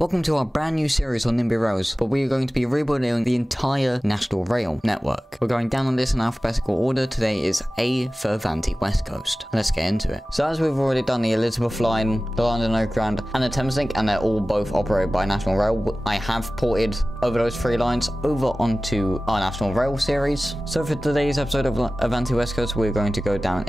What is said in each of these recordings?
Welcome to our brand new series on NIMBY Rails, but we are going to be rebuilding the entire National Rail network. We're going down on this in alphabetical order. Today is A for Avanti West Coast. Let's get into it. So as we've already done the Elizabeth Line, the London Overground, and the Thameslink, and they're all both operated by National Rail, I have ported over those three lines over onto our National Rail series. So for today's episode of Avanti West Coast, we're going to go down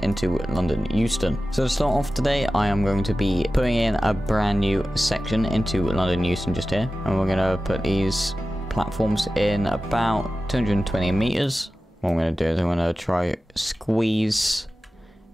into London Euston. So to start off today, I am going to be putting in a brand new section into London Euston just here. And we're going to put these platforms in about 220 meters. What I'm going to do is I'm going to try squeeze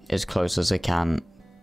as close as I can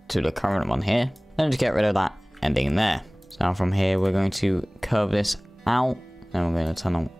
to the current one here. Then just get rid of that ending there. So now from here, we're going to curve this out. And we're going to tunnel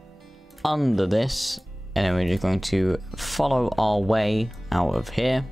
under this. And then we're just going to follow our way out of here.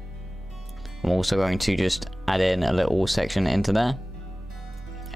I'm also going to just add in a little section into there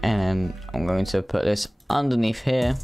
and I'm going to put this underneath here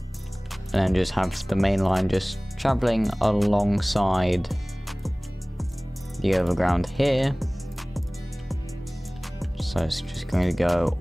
and then just have the main line just traveling alongside the overground here. So it's just going to go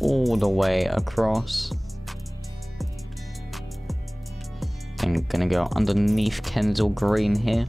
all the way across and gonna go underneath Kensal Green here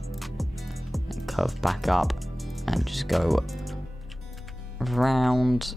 and curve back up and just go round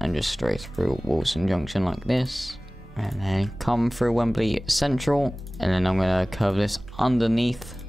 and just straight through Willesden Junction like this. And then come through Wembley Central. And then I'm going to curve this underneath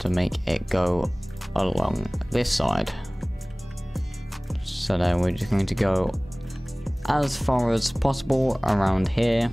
to make it go along this side. So then we're just going to go as far as possible around here.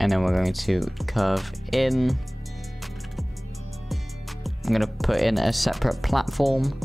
And then we're going to curve in. I'm going to put in a separate platform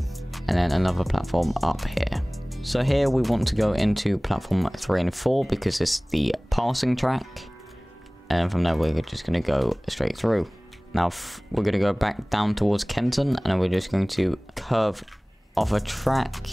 and then another platform up here. So here we want to go into platform 3 and 4 because it's the passing track. And from there we're just going to go straight through. Now we're going to go back down towards Kenton and we're just going to curve off a track.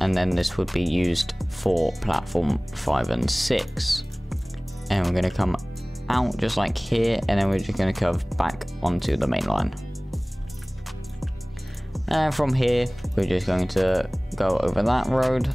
And then this would be used for platform 5 and 6. And we're going to come out just like here and then we're just going to curve back onto the main line. And from here, we're just going to go over that road.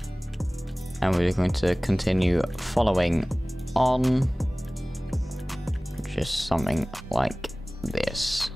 And we're just going to continue following on. Just something like this.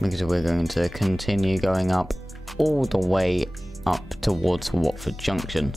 Because we're going to continue going up all the way up towards Watford Junction.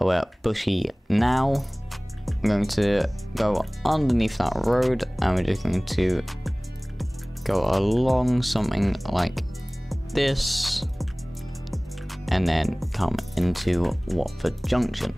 We're at Bushey now. I'm going to go underneath that road and we're just going to go along something like this and then come into Watford Junction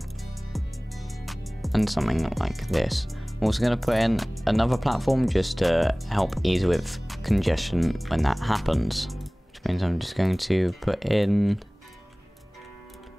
and something like this. I'm also going to put in another platform just to help ease with congestion when that happens. Which means I'm just going to put in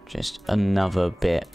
just another bit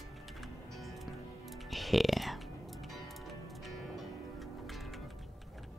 here.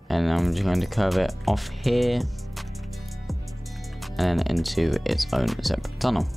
And I'm just going to curve it off here and then into its own separate tunnel.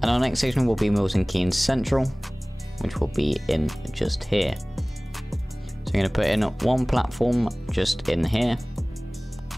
And our next station will be Milton Keynes Central, which will be in just here. So I'm going to put in one platform just in here,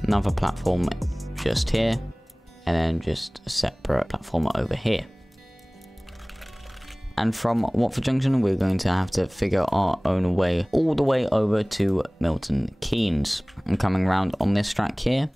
another platform just here, and then just a separate platform over here. And from Watford Junction, we're going to have to figure our own way all the way over to Milton Keynes. I'm coming around on this track here.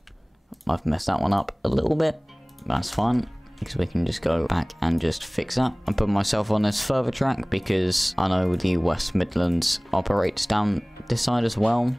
I've messed that one up a little bit. That's fine because we can just go back and just fix that. I put myself on this further track because I know the West Midlands operates down this side as well.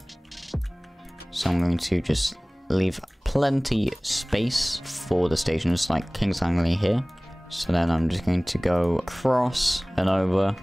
So I'm going to just leave plenty space for the stations like Kings Langley here. So then I'm just going to go across and over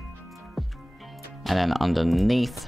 and then underneath.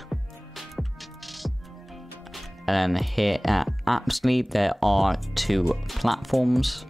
And then here at Apsley, there are two platforms.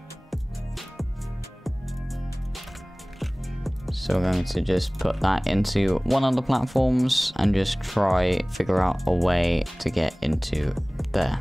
So we're going to just put that into one of the platforms and just try figure out a way to get into there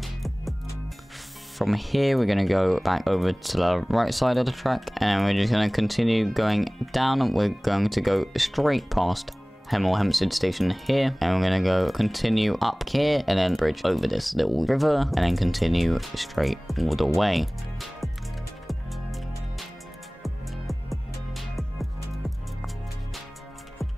from here, we're going to go back over to the right side of the track. And we're just going to continue going down. And we're going to go straight past Hemel Hempstead station here. And we're going to go continue up here and then bridge over this little river and then continue straight all the way.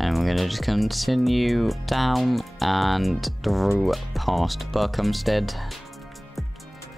And we're going to just continue down and through past Berkhamsted.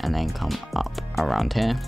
And then come up around here.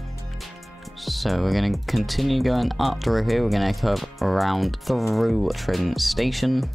So we're going to continue going up through here. We're going to curve around through Tring Station.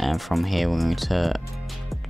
And from here we're going to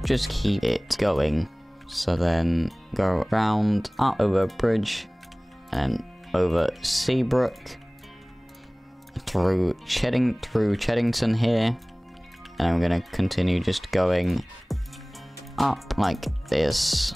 just keep it going. So then go around up over bridge and over Seabrook through Chedding through Cheddington here. And I'm gonna continue just going up like this.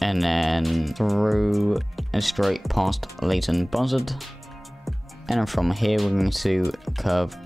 And then through and straight past Leighton Buzzard. And then from here we're going to curve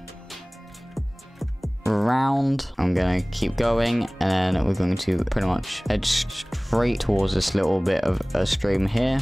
round. I'm going to keep going and then we're going to pretty much head straight towards this little bit of a stream here.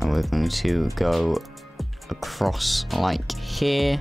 And we're going to go across like here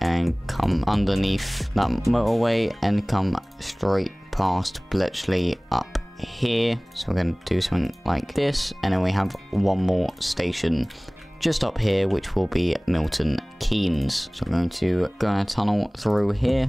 and come underneath that motorway and come straight past Bletchley up here. So we're going to do something like this. And then we have one more station just up here, which will be Milton Keynes. So I'm going to go in a tunnel through here.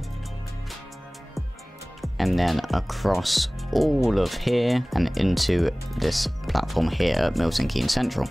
And then across all of here and into this platform here at Milton Keynes Central.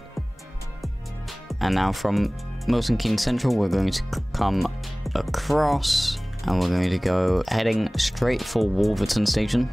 And now from Milton Keynes Central, we're going to come across and we're going to go heading straight for Wolverton Station.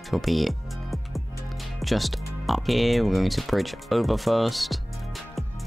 Which will be just up here. We're going to bridge over first.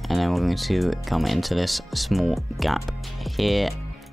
And then we're going to come into this small gap here.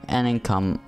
And then come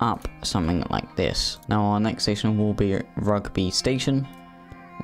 up something like this. Now our next station will be Rugby Station.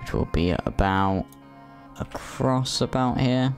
Which will be about across about here.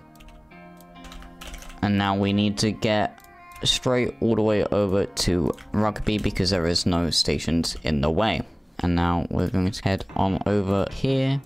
And now we need to get straight all the way over to Rugby because there is no stations in the way. And now we're going to head on over here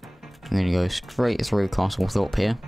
I'm going to go straight through Castle Castlethorpe here.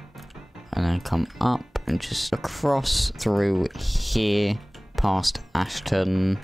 And then come up and just across through here, past Ashton,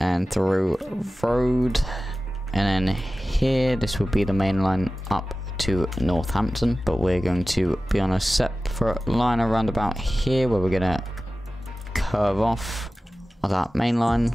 and through Roade. And then here, this would be the main line up to Northampton. But we're going to be on a separate line around about here where we're going to curve off of that main line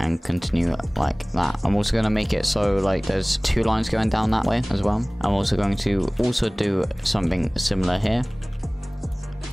and continue like that. I'm also going to make it so like there's two lines going down that way as well. I'm also going to also do something similar here.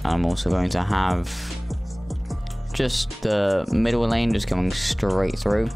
I'm also going to have just the middle lane just going straight through.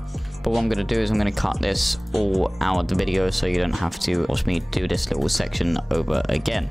But what I'm going to do is I'm going to cut this all out of the video so you don't have to watch me do this little section over again.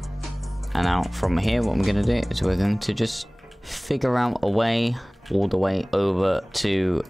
And now from here, what I'm going to do is we're going to just figure out a way all the way over to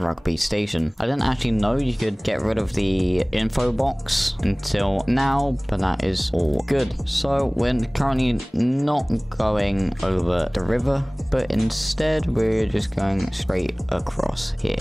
Rugby Station. I didn't actually know you could get rid of the info box until now, but that is all good. So we're currently not going over the river, but instead we're just going straight across here.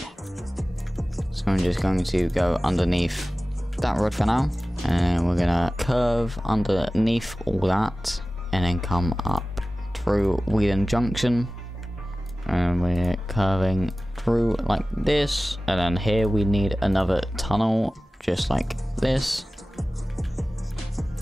So I'm just going to go underneath that road for now. And we're gonna curve underneath all that and then come up through Whelan Junction. And we're curving through like this. And then here we need another tunnel just like this.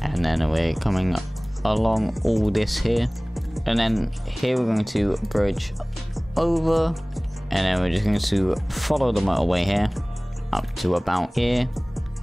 And then we're coming along all this here. And then here we're going to bridge over. And then we're just going to follow the motorway here up to about here.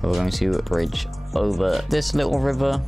We're going to bridge over this little river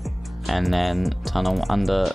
and then tunnel under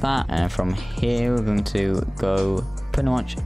that. And from here, we're going to go pretty much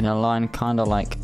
in a line kind of like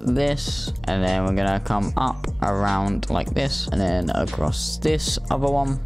this and then we're gonna come up around like this and then across this other one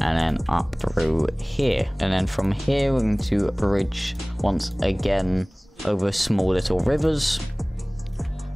and then up through here. And then from here we're going to bridge once again over small little rivers.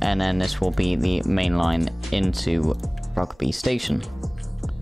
And then this will be the main line into rugby station.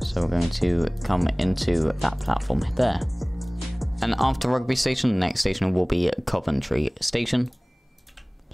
So we're going to come into that platform there and after rugby station the next station will be coventry station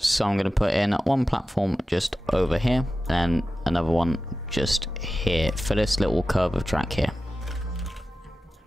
so I'm going to put in one platform just over here and another one just here for this little curve of track here.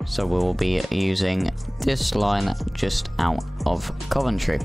So we will be using this line just out of Coventry.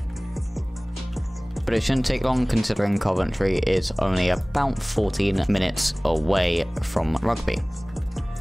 But it shouldn't take long considering Coventry is only about 14 minutes away from Rugby.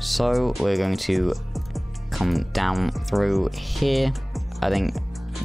So we're going to come down through here. I think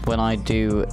when I do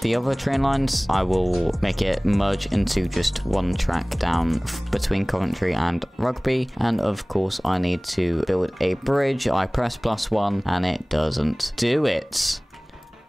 the other train lines, I will make it merge into just one track down between Coventry and Rugby. And of course, I need to build a bridge. I press plus one and it doesn't do it.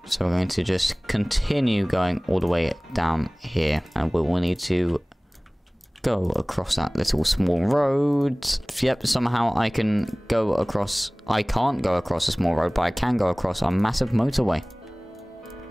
So we're going to just continue going all the way down here. And we will need to go across that little small road. Yep, somehow I can go across... I can't go across a small road, but I can go across a massive motorway.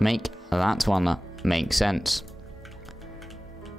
Make that one make sense.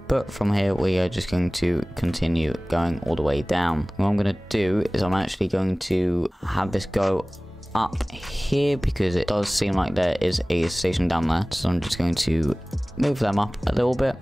But from here, we are just going to continue going all the way down. What I'm going to do is I'm actually going to have this go up here because it does seem like there is a station down there. So I'm just going to move them up a little bit.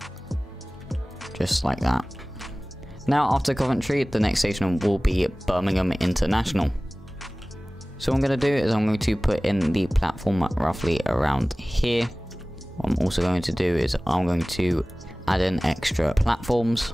Just like that. Now after Coventry, the next station will be Birmingham International. So what I'm going to do is I'm going to put in the platform roughly around here. What I'm also going to do is I'm going to add in extra platforms.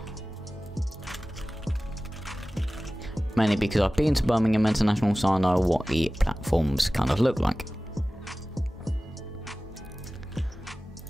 Mainly because I've been to Birmingham International so I know what the platforms kind of look like.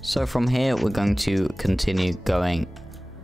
So from here we're going to continue going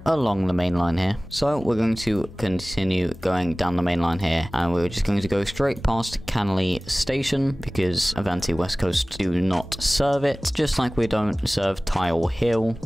along the main line here. So we're going to continue going down the main line here and we're just going to go straight past Canley Station because Avanti West Coast do not serve it, just like we don't serve Tile Hill.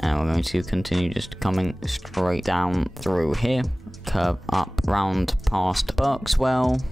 And we're going to continue just coming straight down through here, curve up round past Berkswell,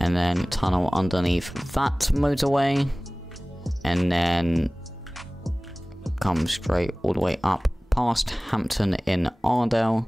and then tunnel underneath that motorway, and then come straight all the way up past Hampton in Arden.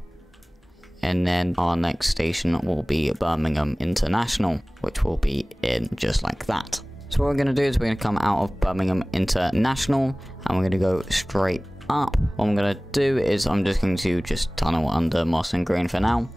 And then our next station will be Birmingham International, which will be in just like that. So what we're going to do is we're going to come out of Birmingham International and we're going to go straight up. What I'm going to do is I'm just going to just tunnel under Marston Green for now.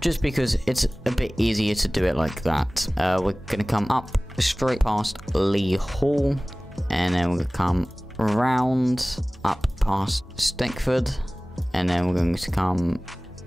Just because it's a bit easier to do it like that. Uh, we're going to come up straight past Lea Hall and then we'll come round up past Stechford and then we're going to come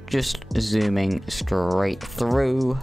just zooming straight through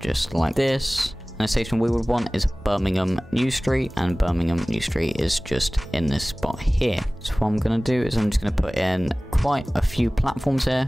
just like this. And the station we would want is Birmingham New Street and Birmingham New Street is just in this spot here. So what I'm going to do is I'm just going to put in quite a few platforms here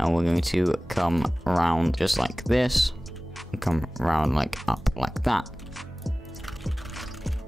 and we're going to come around just like this and come around like up like that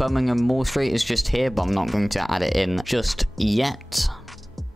Birmingham Moor Street is just here, but I'm not going to add it in just yet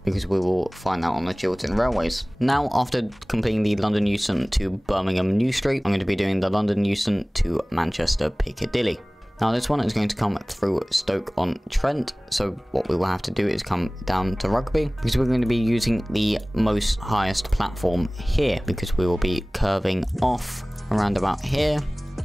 because we will find out on the Chiltern Railways. Now, after completing the London Euston to Birmingham New Street, I'm going to be doing the London Euston to Manchester Piccadilly. Now this one is going to come through Stoke-on-Trent, so what we will have to do is come down to Rugby, because we're going to be using the most highest platform here, because we will be curving off around about here,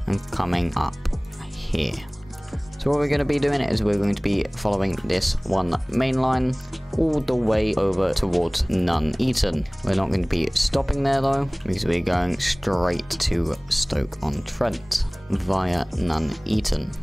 and coming up here. So what we're going to be doing is we're going to be following this one main line all the way over towards Nuneaton. We're not going to be stopping there though, because we're going straight to Stoke-on-Trent via Nuneaton.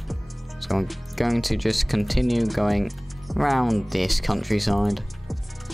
So I'm going to just continue going around this countryside.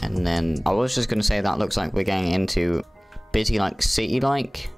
And then I was just going to say that looks like we're getting into busy like city like,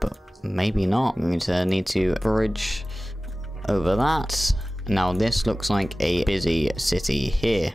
but maybe not. We're going to need to bridge over that now this looks like a busy city here.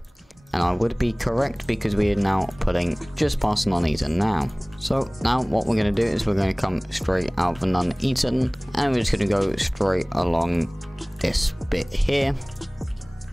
And I would be correct because we are now putting just past Nuneaton now. So now what we're going to do is we're going to come straight out of Nuneaton and we're just going to go straight along this bit here.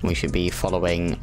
We should be following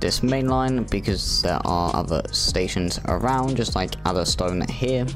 this main line because there are other stations around just like Atherstone here.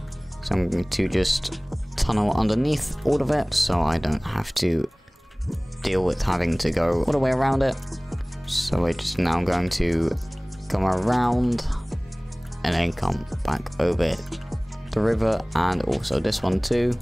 So I'm going to just tunnel underneath all of it so I don't have to deal with having to go all the way around it. So we're just now going to come around and then come back over the river and also this one too.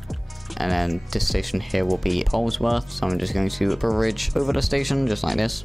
And then this station here will be Polesworth. So I'm just going to bridge over the station just like this.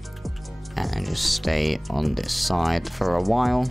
And then just stay on this side for a while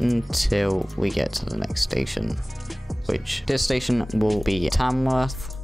until we get to the next station which this station will be Tamworth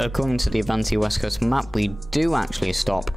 according to the Avanti West Coast map, we do actually stop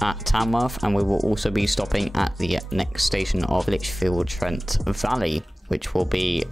at Tamworth and we will also be stopping at the next station of Lichfield Trent Valley, which will be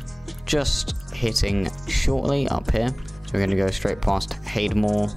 just hitting shortly up here. So we're going to go straight past Hademore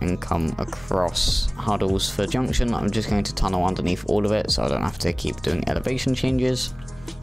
and come across Huddlesford Junction. I'm just going to tunnel underneath all of it so I don't have to keep doing elevation changes.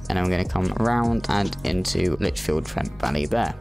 And I'm going to come around and into Lichfield Trent Valley there.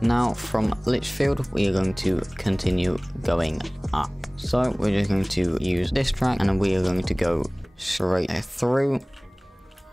Now from Lichfield we are going to continue going up. So we're just going to use this track and we are going to go straight through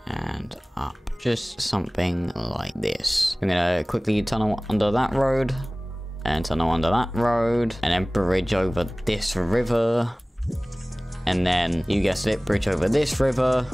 and up. Just something like this. I'm gonna quickly tunnel under that road and tunnel under that road and then bridge over this river and then you guessed it bridge over this river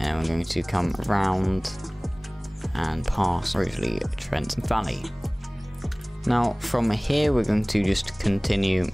and we're going to come around and pass Rugeley Trent Valley now from here we're going to just continue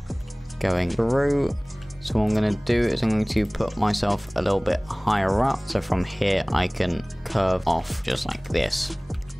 going through so what I'm going to do is I'm going to put myself a little bit higher up so from here I can curve off just like this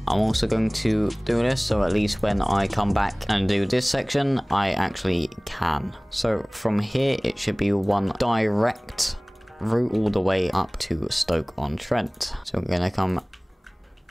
I'm also going to do this so at least when I come back and do this section, I actually can. So from here, it should be one direct route all the way up to Stoke-on-Trent. So we're going to come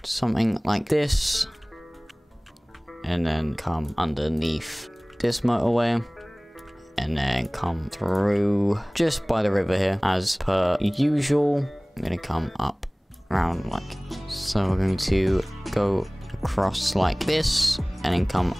something like this and then come underneath this motorway and then come through just by the river here as per usual. I'm to come up around like so. We're going to go across like this and then come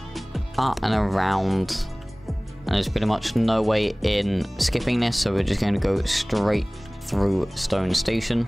up and around. And there's pretty much no way in skipping this so we're just going to go straight through Stone Station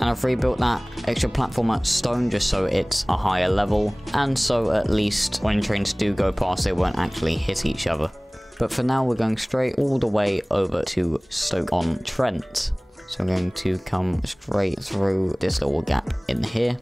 and I've rebuilt that extra platform at Stone just so it's a higher level and so at least when trains do go past they won't actually hit each other. But for now we're going straight all the way over to Stoke-on-Trent. So I'm going to come straight through this little gap in here.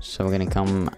So we're going to come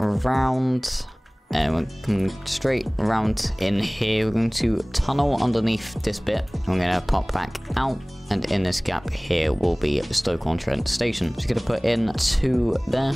around and we're coming straight around in here. We're going to tunnel underneath this bit. I'm going to pop back out and in this gap here will be Stoke-on-Trent station. We're going to put in two there.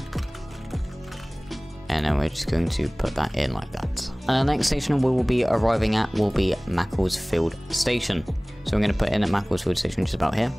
And then we're just going to put that in like that. And the next station we will be arriving at will be Macclesfield Station. So I'm going to put in at Macclesfield Station just about here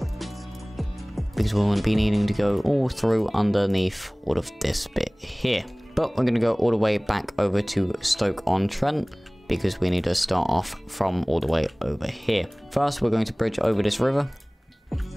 because we won't be needing to go all through underneath all of this bit here. But we're going to go all the way back over to Stoke-on-Trent because we need to start off from all the way over here. First, we're going to bridge over this river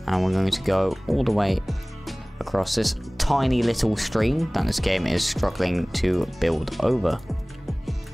and we're going to go all the way across this tiny little stream that this game is struggling to build over.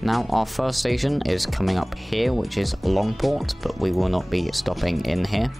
Now our first station is coming up here which is Longport but we will not be stopping in here.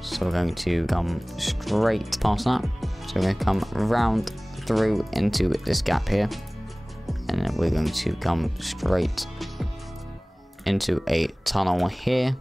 So we're going to come straight past that. So we're going to come round through into this gap here. And then we're going to come straight into a tunnel here.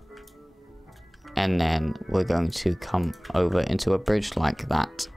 And then we're going to come over into a bridge like that.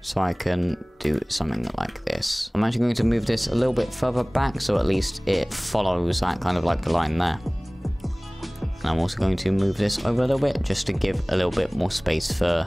So I can do something like this. I'm actually going to move this a little bit further back so at least it follows that kind of like the line there. And I'm also going to move this over a little bit just to give a little bit more space for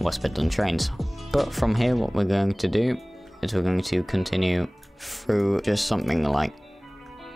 West Midland trains. But from here, what we're going to do is we're going to continue through just something like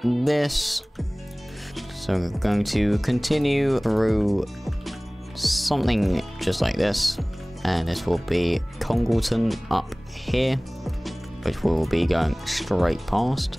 this. So we're going to continue through something just like this. And this will be Congleton up here, which will be going straight past.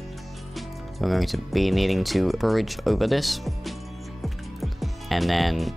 We're going to be needing to bridge over this and then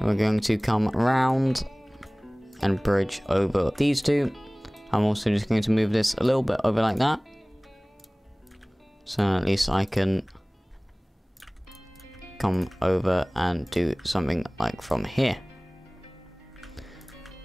we're going to come around and bridge over these two. I'm also just going to move this a little bit over like that. So at least I can come over and do something like from here.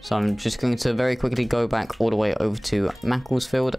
So I'm just going to very quickly go back all the way over to Macclesfield.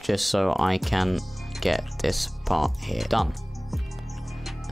Just so I can get this part here done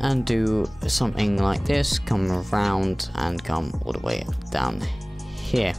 and do something like this, come around and come all the way down here.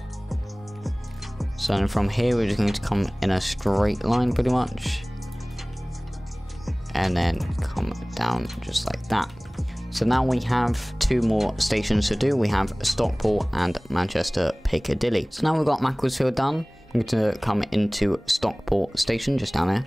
So from here we're just going to come in a straight line pretty much. And then come down just like that. So now we have two more stations to do. We have Stockport and Manchester Piccadilly. So now we've got Macclesfield done. I'm going to come into Stockport station just down there.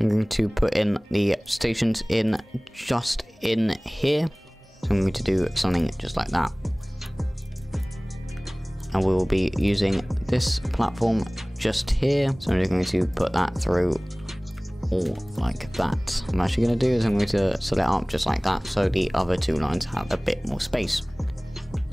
I'm going to put in the stations in just in here. So I'm going to do something just like that. And we will be using this platform just here. So I'm just going to put that through all like that. I'm actually going to do is I'm going to set it up just like that so the other two lines have a bit more space.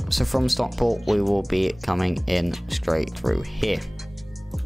So from Stockport we will be coming in straight through here.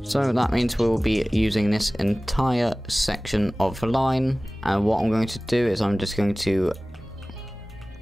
So that means we will be using this entire section of the line and what I'm going to do is I'm just going to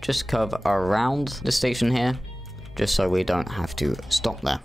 just curve around the station here just so we don't have to stop there.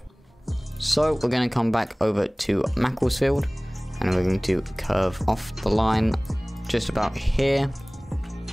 So we're going to come back over to Macclesfield and we're going to curve off the line just about here.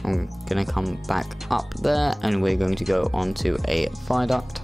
I'm going to come back up there and we're going to go onto a viaduct.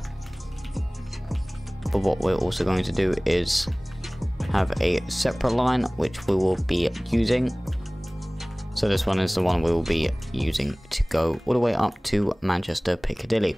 But what we're also going to do is have a separate line which we will be using. So this one is the one we will be using to go all the way up to Manchester Piccadilly.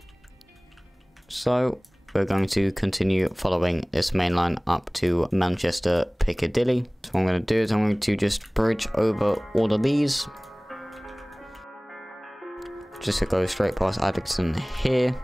So we're going to continue following this main line up to Manchester Piccadilly. So what I'm going to do is I'm going to just bridge over all of these. Just to go straight past Adlington here.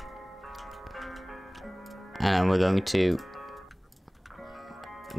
And we're going to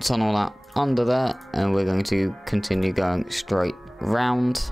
tunnel that under there and we're going to continue going straight round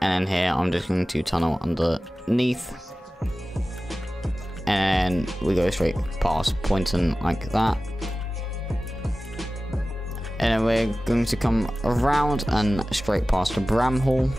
and then here I'm just going to tunnel underneath and we go straight past Poynton like that and then we're going to come around and straight past the Bramhall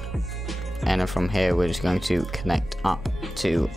and then from here we're just going to connect up to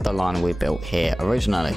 the line we built here originally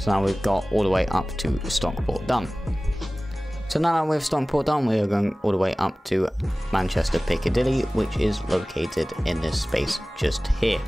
so now we've got all the way up to Stockport done. So now we've Stockport done, we are going all the way up to Manchester Piccadilly, which is located in this space just here.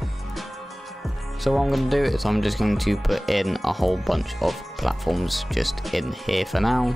So what I'm going to do is I'm just going to put in a whole bunch of platforms just in here for now.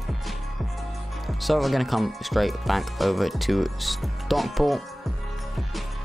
So we're going to come straight back over to Stockport.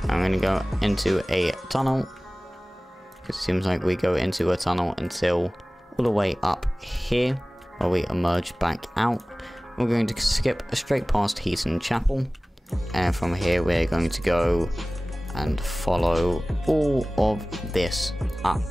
I'm going to go into a tunnel. It seems like we go into a tunnel until all the way up here where we emerge back out. We're going to skip straight past Heaton Chapel and from here we're going to go and follow all of this up.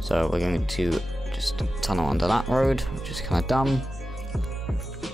So we're going to just tunnel under that road, which is kind of dumb.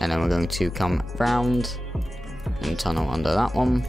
And then we're going to come round and tunnel under that one.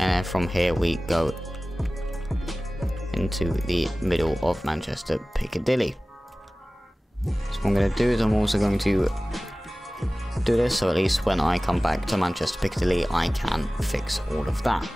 And then from here we go into the middle of Manchester Piccadilly. So what I'm going to do is I'm also going to do this so at least when I come back to Manchester Piccadilly I can fix all of that.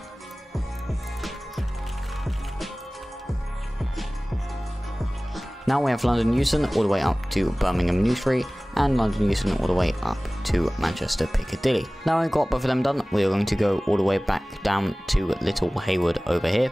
Now we have London Euston all the way up to Birmingham New Street and London Euston all the way up to Manchester Piccadilly. Now I've got both of them done, we are going to go all the way back down to Little Haywood over here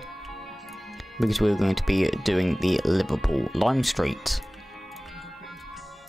because we're going to be doing the Liverpool Lime Street.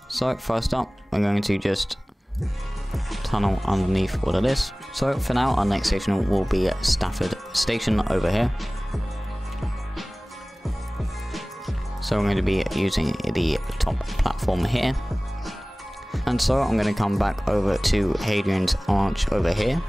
So first up, we're going to just tunnel underneath all of this. So for now, our next station will be Stafford Station over here. So I'm going to be using the top platform here. And so I'm going to come back over to Hadrian's Arch over here.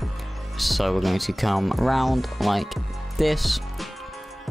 So we're going to come around like this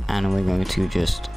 and we're going to just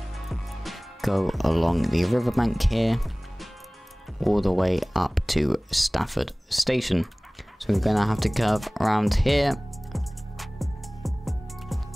go along the riverbank here all the way up to Stafford Station. So we're going to have to curve around here,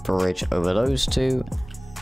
bridge over those two,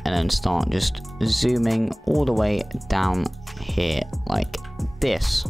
and then start just zooming all the way down here like this.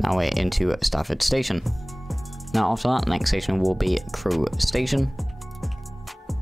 Now we're into Stafford Station. Now after that, next station will be Crewe Station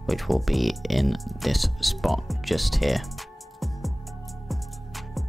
which will be in this spot just here.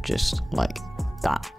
Just like that.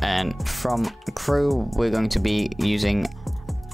And from Crewe, we're going to be using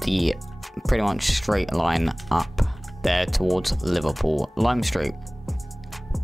the pretty much straight line up there towards Liverpool Lime Street.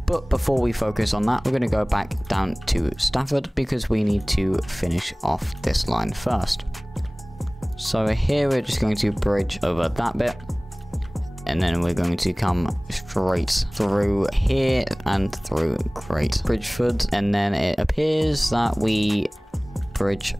But before we focus on that, we're going to go back down to Stafford because we need to finish off this line first. So here we're just going to bridge over that bit and then we're going to come straight through here and through Great Bridgeford and then it appears that we bridge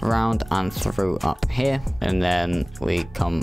round and through up here and then we come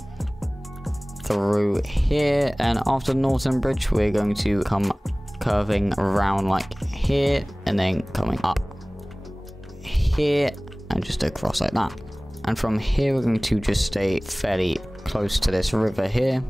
through here and after Norton Bridge we're going to come curving around like here and then coming up here and just across like that. And from here, we're going to just stay fairly close to this river here.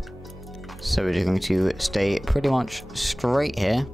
So we're just going to stay pretty much straight here.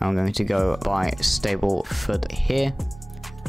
I'm going to go by Stableford here.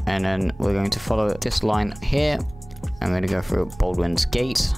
And then we're going to follow this line here. I'm going to go through Baldwin's Gate.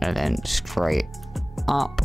And then straight up.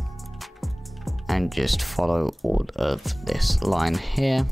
And just follow all of this line here.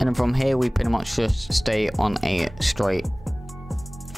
And then from here, we pretty much just stay on a straight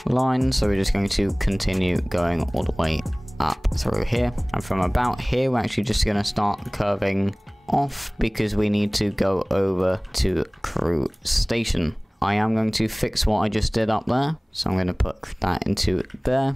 line. So we're just going to continue going all the way up through here. And from about here, we're actually just going to start curving off because we need to go over to Crewe station. I am going to fix what I just did up there. So I'm going to put that into there.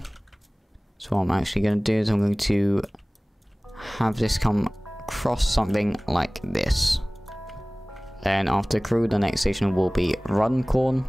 So what I'm actually going to do is I'm going to have this come across something like this. Then after Crewe, the next station will be Runcorn,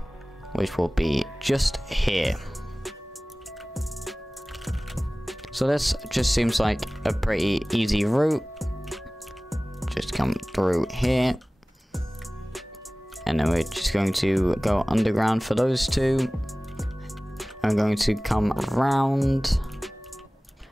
which will be just here. So this just seems like a pretty easy route. Just come through here. And then we're just going to go underground for those two. I'm going to come around.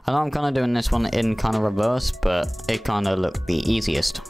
I know I'm kind of doing this one in kind of reverse, but it kind of looked the easiest.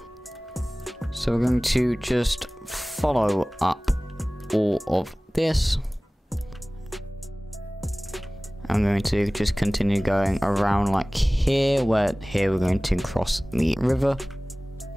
So we're going to just follow up all of this. I'm going to just continue going around like here, where here we're going to cross the river.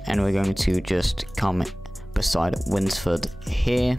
And we're going to just come beside Winsford here.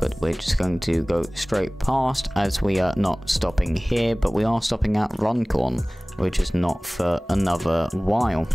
But we're just going to go straight past as we are not stopping here, but we are stopping at Runcorn, which is not for another while.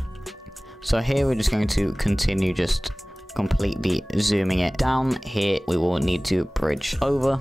So here we're just going to continue just completely zooming it down. Here we will need to bridge over.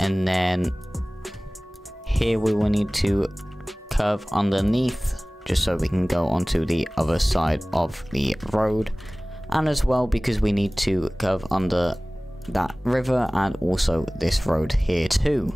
And then here we will need to curve underneath just so we can go onto the other side of the road. And as well because we need to curve under that river and also this road here too.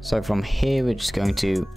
So from here we're just going to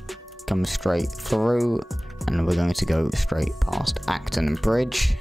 come straight through and we're going to go straight past Acton Bridge.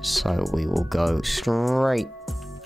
So we will go straight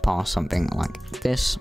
past something like this.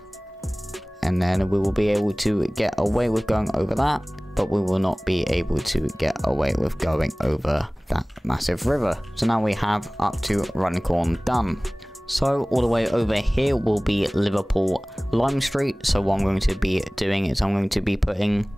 And then we will be able to get away with going over that, but we will not be able to get away with going over that massive river. So now we have up to Runcorn done. So all the way over here will be Liverpool Lime Street. So what I'm going to be doing is I'm going to be putting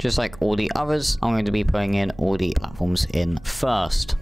just like all the others, I'm going to be putting in all the platforms in first.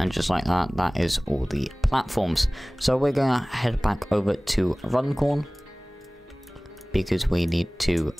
And just like that, that is all the platforms. So we're going to head back over to Runcorn. Because we need to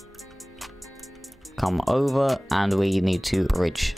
come over and we need to bridge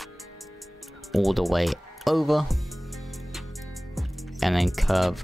all the way over. And then curve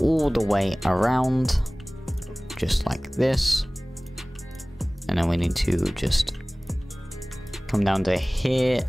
all the way around. Just like this and then we need to just come down to here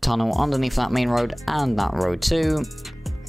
tunnel underneath that main road and that road too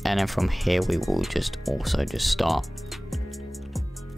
and then from here we will just also just start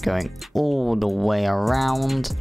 going all the way around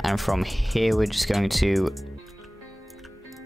and from here we're just going to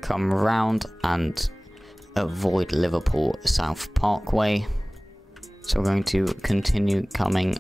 come around and avoid Liverpool South Parkway so we're going to continue coming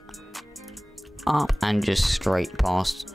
up and just straight past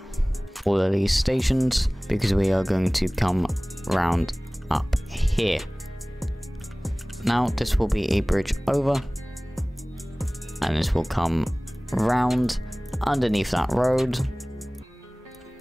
all of these stations because we are going to come round up here. Now this will be a bridge over and this will come round underneath that road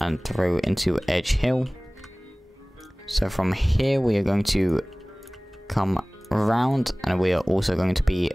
and through into Edge Hill. So from here we are going to come around and we are also going to be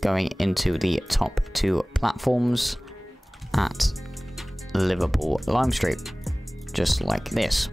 going into the top two platforms at Liverpool Lime Street, just like this.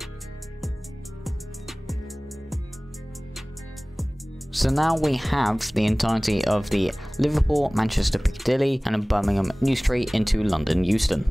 So now we have the entirety of the Liverpool, Manchester Piccadilly and Birmingham New Street into London Euston.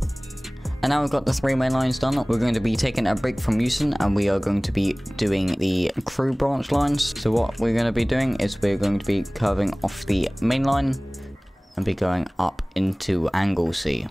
And now we've got the three main lines done, we're going to be taking a break from Euston and we are going to be doing the Crewe branch lines. So what we're going to be doing is we're going to be curving off the main line and be going up into Anglesey.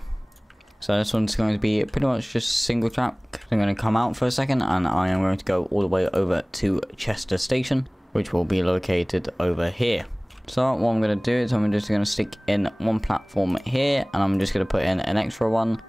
So this one's going to be pretty much just single track. I'm going to come out for a second and I am going to go all the way over to Chester Station, which will be located over here. So what I'm going to do is I'm just going to stick in one platform here and I'm just going to put in an extra one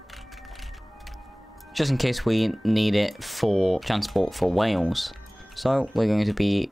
just in case we need it for transport for Wales. So we're going to be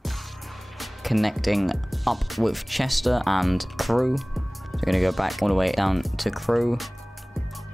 connecting up with Chester and Crewe. So we're going to go back all the way down to Crewe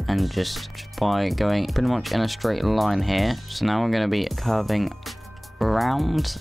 and just by going pretty much in a straight line here. So now we're going to be curving around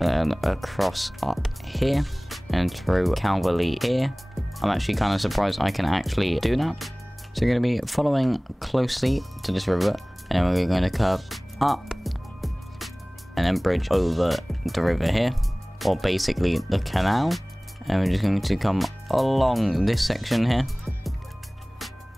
and across up here and through Calveley here. I'm actually kind of surprised I can actually do that. So we're going to be following closely to this river and we're going to curve up and then bridge over the river here or basically the canal. And we're just going to come along this section here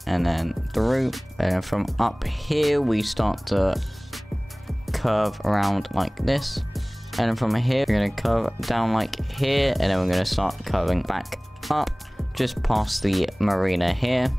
and then through and from up here we start to curve around like this. And from here we're going to curve down like here and then we're going to start curving back up just past the marina here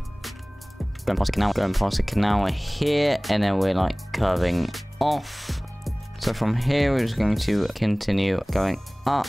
going past the canal going past the canal here and then we're like curving off so from here we're just going to continue going up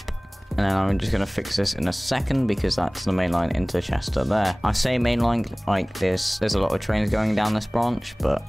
and then I'm just going to fix this in a second because that's the main line into Chester there. I say main line like this, there's a lot of trains going down this branch, but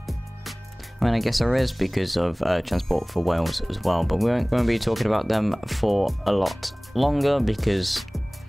I mean, I guess there is because of uh, Transport for Wales as well, but we won't, we won't be talking about them for a lot longer because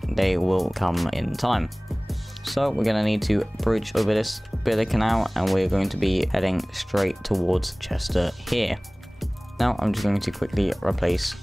they will come in time. So we're going to need to bridge over this bit of canal and we're going to be heading straight towards Chester here. Now I'm just going to quickly replace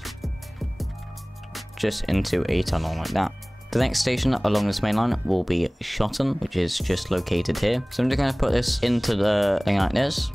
just into a tunnel like that. The next station along this main line will be Shotton, which is just located here. So I'm just going to put this into the thing like this.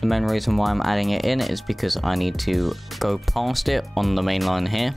The main reason why I'm adding it in is because I need to go past it on the main line here.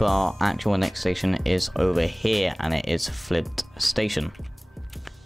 But our actual next station is over here and it is Flint Station.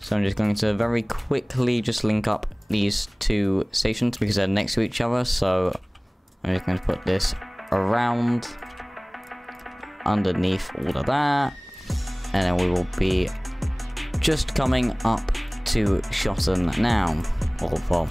So I'm just going to very quickly just link up these two stations because they're next to each other. So I'm just going to put this around underneath all of that. And then we will be just coming up to Shotton now. Or, well,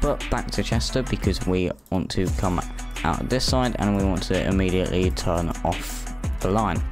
But back to Chester because we want to come out this side and we want to immediately turn off the line.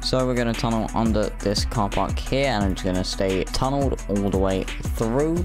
So we're going to tunnel under this car park here and I'm just going to stay tunneled all the way through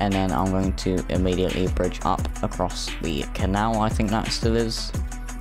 and then I'm going to immediately bridge up across the canal I think that still is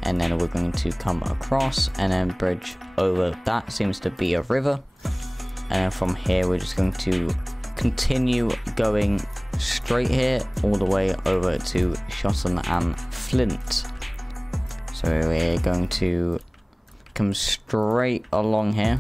and then we're going to come across and then bridge over that seems to be a river and then from here we're just going to continue going straight here all the way over to Shotton and Flint so we're going to come straight along here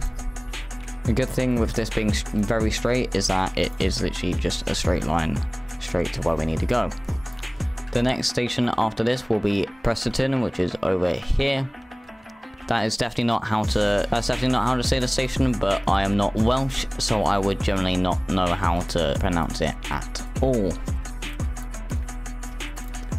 the good thing with this being very straight is that it is literally just a straight line straight to where we need to go. The next station after this will be Presterton, which is over here. That is definitely not how to, that's definitely not how to say the station, but I am not Welsh, so I would generally not know how to pronounce it at all.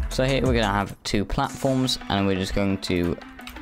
So here we're going to have two platforms, and we're just going to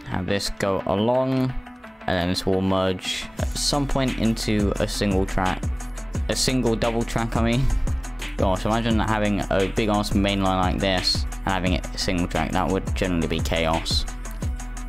have this go along and then this will merge at some point into a single track a single double track I mean. Gosh imagine having a big ass main line like this and having it single track that would generally be chaos.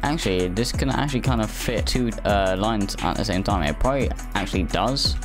Actually this can actually kind of fit two uh, lines at the same time. It probably actually does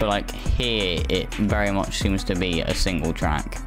but like here it very much seems to be a single track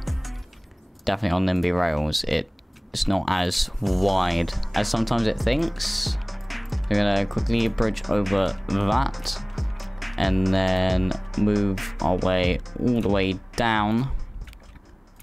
definitely on NIMBY rails it it's not as wide as sometimes it thinks we're gonna quickly bridge over that and then move our way all the way down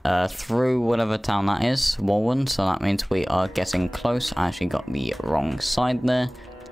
uh, through whatever town that is, Walworth. So that means we are getting close. I actually got the wrong side there.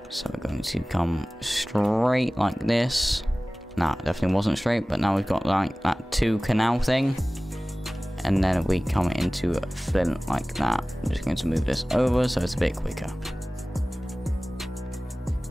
So we're going to come straight like this. Nah, definitely wasn't straight, but now we've got like that two canal thing. And then we come into Flint like that. I'm just going to move this over so it's a bit quicker.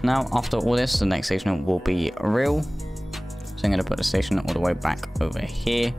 Now, after all this, the next station will be Rhyl. So I'm going to put the station all the way back over here.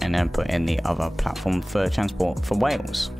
And then put in the other platform for transport for Wales.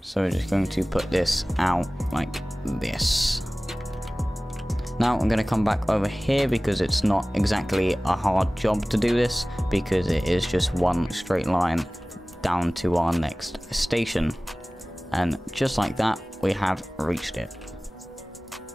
So we're just going to put this out like this. Now I'm going to come back over here because it's not exactly a hard job to do this because it is just one straight line down to our next station. And just like that, we have reached it.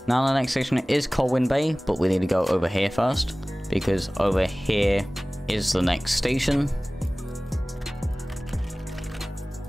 Now the next station is Colwyn Bay, but we need to go over here first, because over here is the next station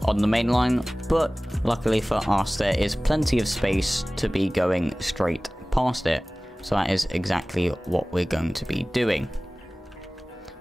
on the main line, but luckily for us there is plenty of space to be going straight past it. So that is exactly what we're going to be doing.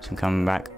So I'm coming back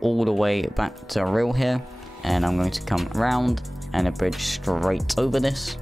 all the way back to Rhyl here, and I'm going to come around and a bridge straight over this.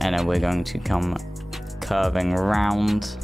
And then we're going to come curving around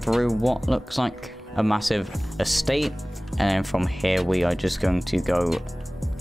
through what looks like a massive estate. And then from here we are just going to go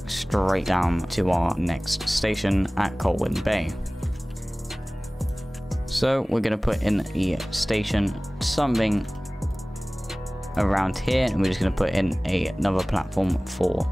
straight down to our next station at Colwyn Bay. So we're going to put in the station something around here and we're just going to put in a, another platform for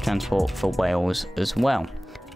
transport for Wales as well.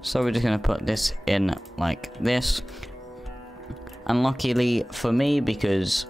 So we're just going to put this in like this. And luckily for me, because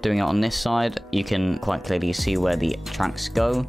doing it on this side, you can quite clearly see where the tracks go.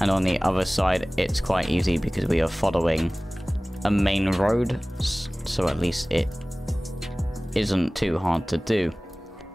And on the other side, it's quite easy because we are following a main road. So at least it isn't too hard to do.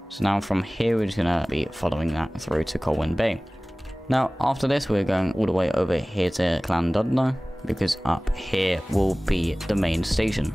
So now from here, we're just going to be following that through to Colwyn Bay. Now, after this, we're going all the way over here to Llandudno, because up here will be the main station.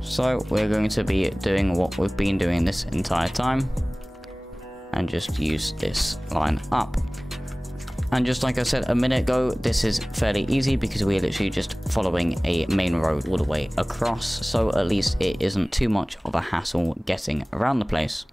So, we're going to be doing what we've been doing this entire time, and just use this line up. And just like I said a minute ago, this is fairly easy because we're literally just following a main road all the way across, so at least it isn't too much of a hassle getting around the place.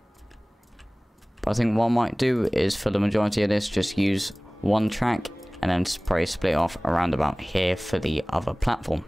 But I think what I might do is for the majority of this, just use one track and then probably split off around about here for the other platform.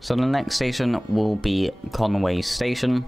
So the next station will be Conwy Station.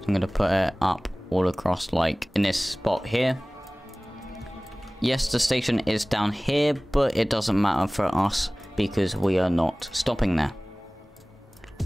I'm going to put it up all across like in this spot here. Yes, the station is down here, but it doesn't matter for us because we are not stopping there.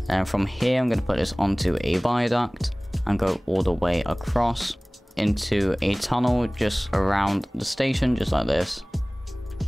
And from here, I'm going to put this onto a viaduct and go all the way across into a tunnel just around the station, just like this.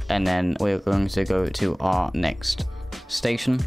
And then we're going to go to our next station.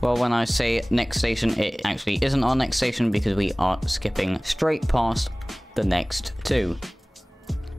Well, when I say next station, it actually isn't our next station because we are skipping straight past the next two.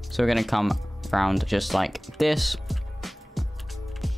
So we're going to come around just like this.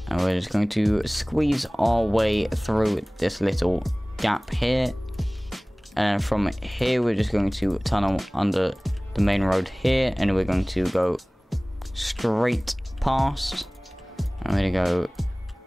And we're just going to squeeze our way through this little gap here. And from here, we're just going to tunnel under the main road here. And we're going to go straight past. I'm going to go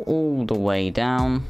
all the way down.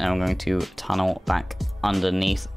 And I'm going to tunnel back underneath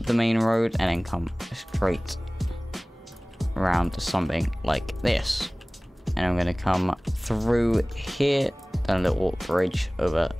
the main road and then come straight around to something like this. And I'm going to come through here, then a little bridge over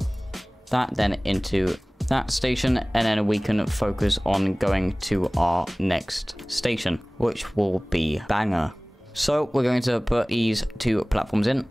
that, then into that station, and then we can focus on going to our next station, which will be Bangor. So we're going to put these two platforms in.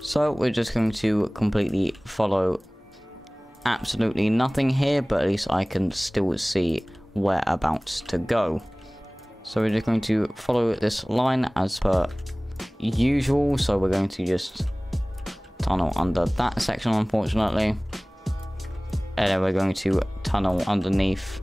So we're just going to completely follow absolutely nothing here, but at least I can still see whereabouts to go. So we're just going to follow this line as per usual. So we're going to just tunnel under that section, unfortunately. And then we're going to tunnel underneath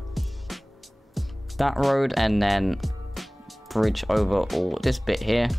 that road and then bridge over all this bit here.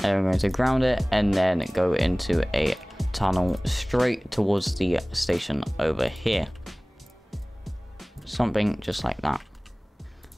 And we're going to ground it and then go into a tunnel straight towards the station over here. Something just like that.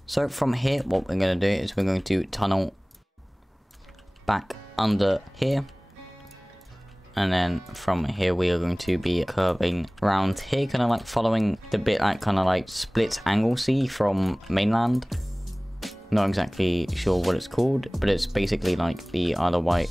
So from here, what we're going to do is we're going to tunnel back under here. And then from here, we are going to be curving around here, kind of like following the bit that kind of like split Anglesey from mainland. Not exactly sure what it's called, but it's basically like the Isle of Wight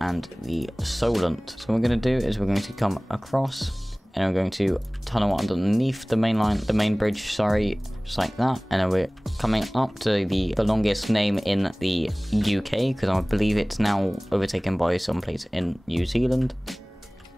and the Solent. So what we're going to do is we're going to come across and we're going to tunnel underneath the main line, the main bridge, sorry, just like that. And then we're coming up to the, the longest name in the UK, because I believe it's now overtaken by some place in New Zealand.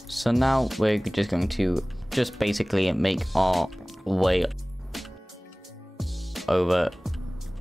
So now we're just going to just basically make our way over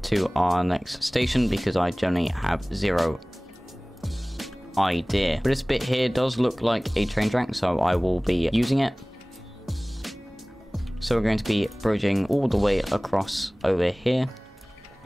to our next station because I generally have zero idea. But this bit here does look like a train track, so I will be using it. So we're going to be bridging all the way across over here,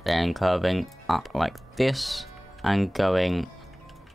then curving up like this, and going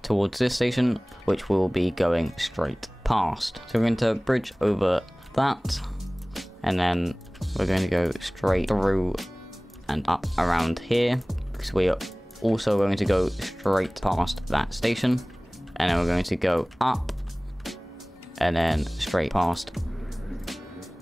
towards this station, which will be going straight past. So we're going to bridge over that, and then we're going to go straight through and up around here, because we are also going to go straight past that station and then we're going to go up and then straight past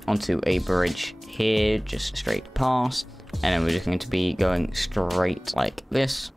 onto a bridge here just straight past. And then we're just going to be going straight like this.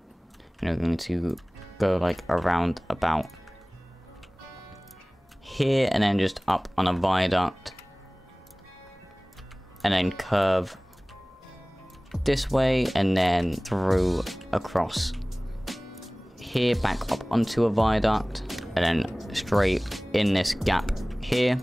And we're going to go like around about here and then just up on a viaduct. And then curve this way and then through across here back up onto a viaduct and then straight in this gap here.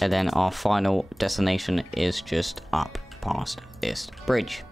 And then our final destination is just up past this bridge.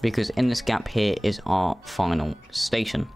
Because in this gap here is our final station.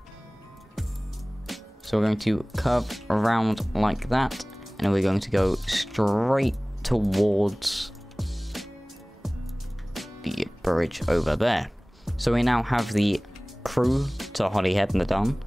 So we're going to curve around like that and we're going to go straight towards the bridge over there so we now have the Crewe to Holyhead and the Don.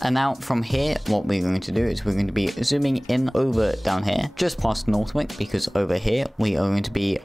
And now from here, what we're going to do is we're going to be zooming in over down here, just past Northwich, because over here we are going to be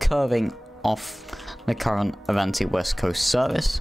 curving off the current Avanti West Coast service.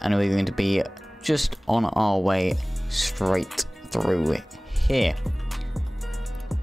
And we're going to be just on our way straight through here.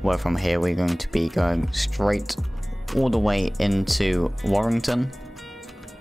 Where from here we're going to be going straight all the way into Warrington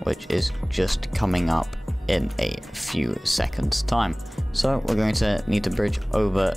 which is just coming up in a few seconds time. So we're going to need to bridge over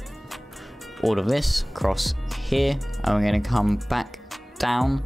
all of this, cross here, and we're going to come back down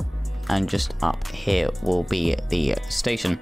and just up here will be the station.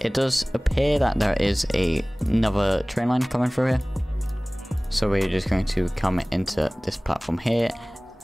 It does appear that there is a, another train line coming through here. So we're just going to come into this platform here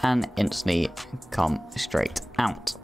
and instantly come straight out.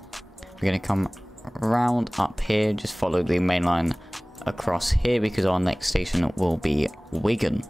We're going to come round up here, just follow the main line across here because our next station will be Wigan.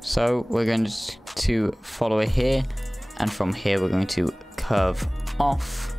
So we're going to follow it here and from here we're going to curve off.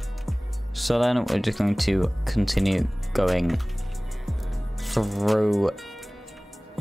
So then we're just going to continue going through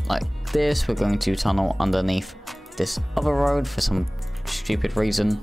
like this. We're going to tunnel underneath this other road for some stupid reason.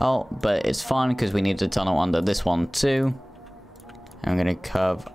Oh, but it's fine because we need to tunnel under this one too. I'm going to curve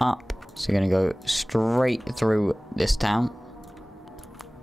up. So you're going to go straight through this town.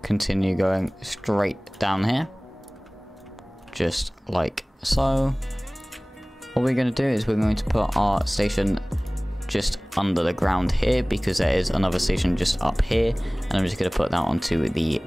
Continue going straight down here. Just like so. What we're going to do is we're going to put our station just under the ground here because there is another station just up here and I'm just going to put that onto the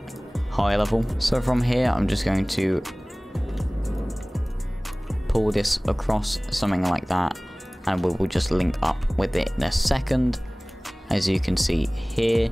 high level. So from here I'm just going to pull this across something like that and we will just link up with it in a second. As you can see here,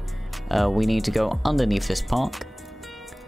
uh, we need to go underneath this park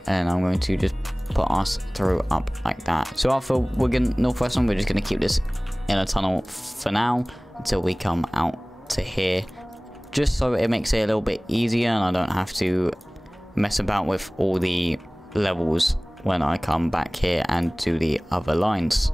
and I'm going to just put us through up like that. So after Wigan North Western, we're just going to keep this in a tunnel for now until we come out to here. Just so it makes it a little bit easier and I don't have to mess about with all the levels when I come back here and do the other lines.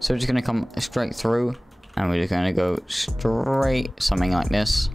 So we're just going to come straight through and we're just going to go straight something like this.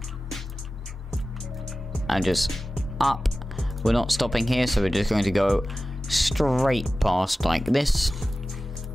And just up. We're not stopping here so we're just going to go straight past like this.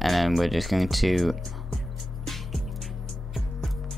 And then we're just going to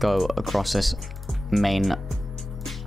go across this main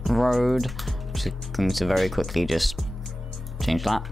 road. Just going to very quickly just change that.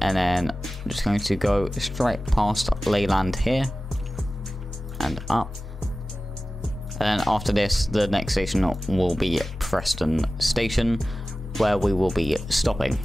And then I'm just going to go straight past Leyland here and up. And then after this, the next station will be Preston Station, where we will be stopping.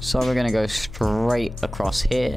So we're going to go straight across here.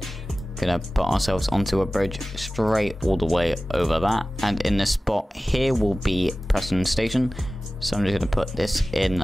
Gonna put ourselves onto a bridge straight all the way over that. And in this spot here will be Preston Station. So I'm just gonna put this in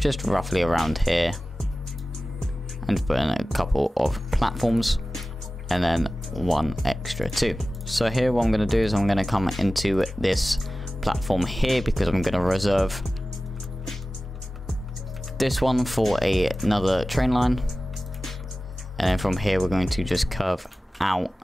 just roughly around here. and put in a couple of platforms and then one extra too. So here what I'm going to do is I'm going to come into this platform here because I'm going to reserve this one for a, another train line. And then from here we're going to just curve out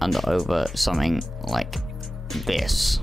and over something like this.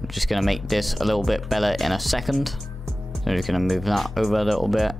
I'm just going to make this a little bit better in a second. So I'm just going to move that over a little bit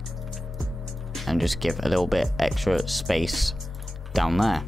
and just give a little bit extra space down there.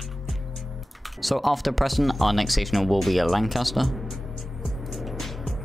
So after Preston, our next station will be a Lancaster.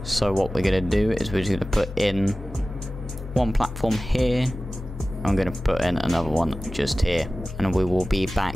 So what we're going to do is we're just going to put in one platform here. I'm going to put in another one just here. And we will be back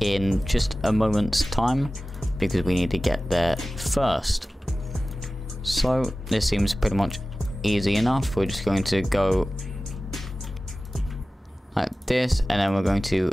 in just a moment's time because we need to get there first. So this seems pretty much easy enough. We're just going to go like this and then we're going to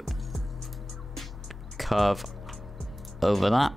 curve over that.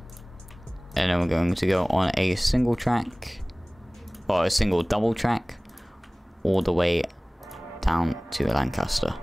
And then we're going to go on a single track or a single double track all the way down to Lancaster.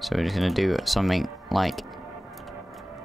So we're just going to do something like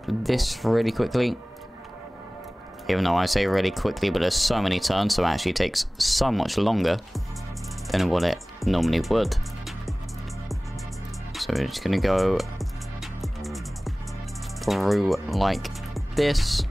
this really quickly. Even though I say really quickly but there's so many turns so it actually takes so much longer than what it normally would. So we're just gonna go through like this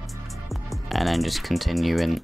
and then just continuing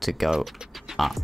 to go up.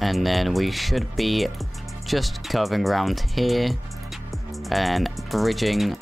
And then we should be just curving around here and bridging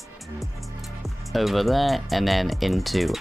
over there and then into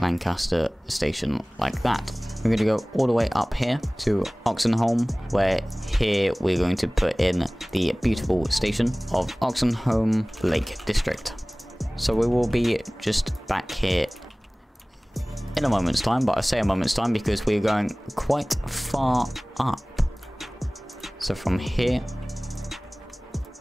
Lancaster station like that. We're going to go all the way up here to Oxenholme, where here we're going to put in the beautiful station of Oxenholme Lake District. So we will be just back here in a moment's time, but I say a moment's time because we're going quite far up. So from here,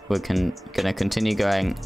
we're going to continue going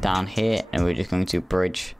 down here and we're just going to bridge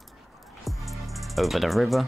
over the river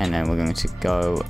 and then we're going to go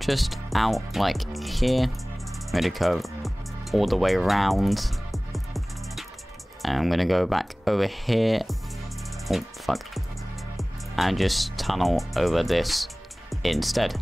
just out like here. I'm going to curve all the way around. And I'm to go back over here. Oh, fuck. And just tunnel over this instead.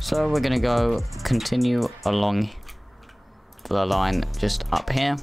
So we're to go continue along the line just up here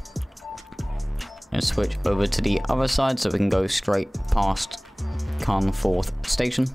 and switch over to the other side so we can go straight past Carnforth station.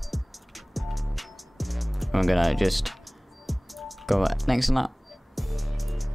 I'm gonna just go next to that.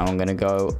And I'm gonna go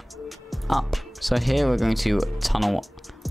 up. So here we're going to tunnel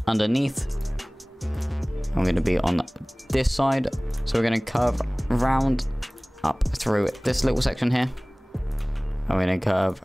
underneath. I'm gonna be on this side. So we're gonna curve round up through this little section here. I'm gonna curve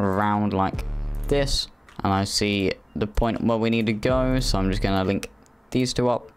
around like this. And I see the point where we need to go. So I'm just going to link these two up.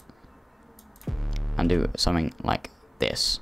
And do something like this.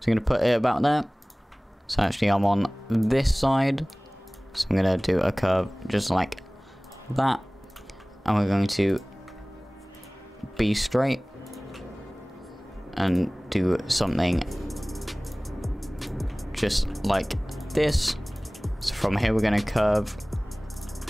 So I'm going to put it about there. So actually I'm on this side. So I'm going to do a curve just like that. And we're going to be straight. And do something just like this. So from here we're going to curve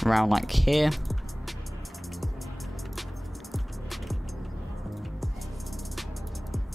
around like here.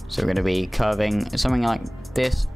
So we're going to be curving something like this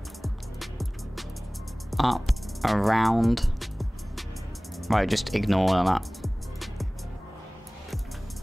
up around. Right, just ignore that.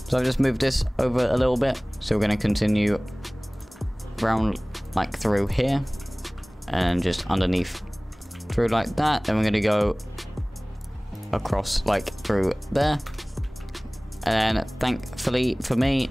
So I've just moved this over a little bit. So we're going to continue round like through here and just underneath through like that. Then we're going to go across like through there. And thankfully for me,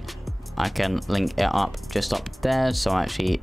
I can link it up just up there. So I actually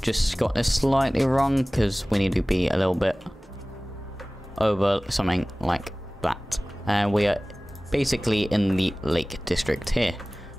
just got this slightly wrong because we need to be a little bit over something like that. And we are basically in the Lake District here.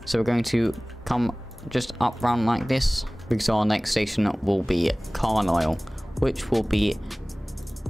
So we're going to come just up round like this because our next station will be Carlisle, which will be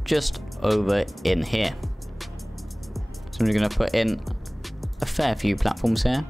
just over in here. So I'm going to put in a fair few platforms here.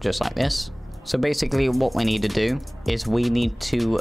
Just like this. So basically what we need to do is we need to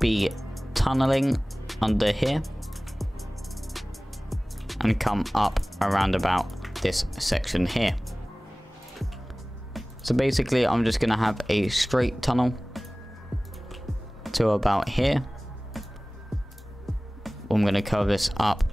be tunneling under here and come up around about this section here. So basically I'm just going to have a straight tunnel to about here. I'm going to curve this up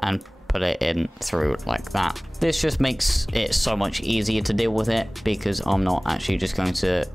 and put it in through like that. This just makes it so much easier to deal with it because I'm not actually just going to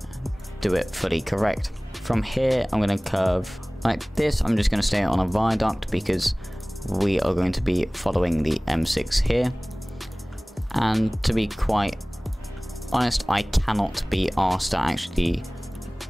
do it fully correct. From here, I'm going to curve like this. I'm just going to stay on a viaduct because we are going to be following the M6 here. And to be quite honest, I cannot be asked to actually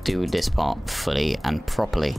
do this part fully and properly.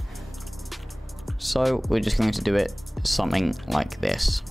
So we're just going to do it something like this.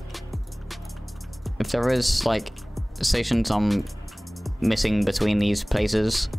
If there is like stations I'm missing between these places,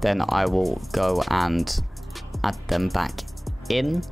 then I will go and add them back in.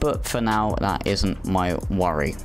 But for now, that isn't my worry.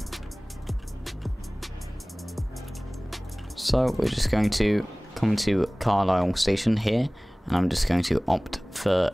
So we're just going to come to Carlisle Station here, and I'm just going to opt for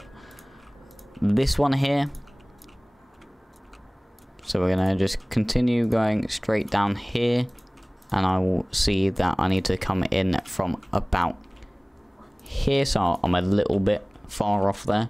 this one here. So we're going to just continue going straight down here, and I will see that I need to come in from about here, so I'm a little bit far off there.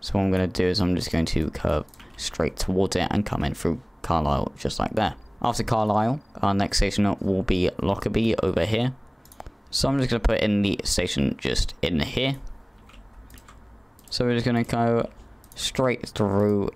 So what I'm going to do is I'm just going to curve straight towards it and come in through Carlisle just like that. After Carlisle, our next station will be Lockerbie over here. So I'm just going to put in the station just in here. So we're just going to go straight through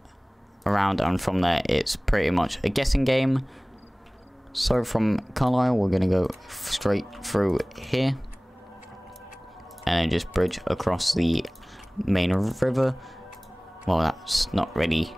around and from there it's pretty much a guessing game. So from Carlisle we're going to go straight through here. And just bridge across the main river well, that's not really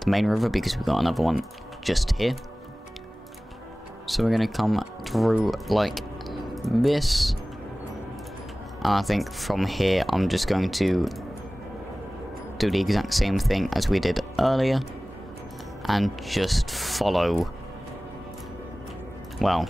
the main river because we've got another one just here. So we're going to come through like this. And I think from here I'm just going to do the exact same thing as we did earlier. And just follow... Well...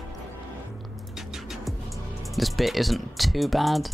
This bit isn't too bad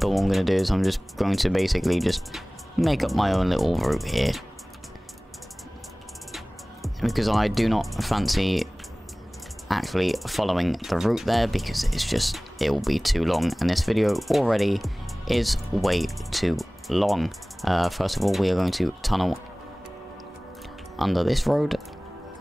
but what I'm going to do is I'm just going to basically just make up my own little route here. Because I do not fancy actually following the route there because it's just, it will be too long. And this video already is way too long. Uh, first of all, we are going to tunnel under this road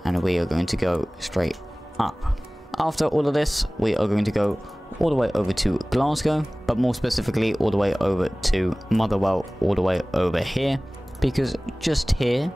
and we are going to go straight up. After all of this, we are going to go all the way over to Glasgow, but more specifically all the way over to Motherwell, all the way over here, because just here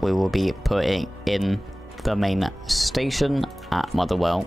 we will be putting in the main station at Motherwell.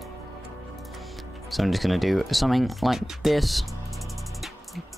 So I'm just going to do something like this,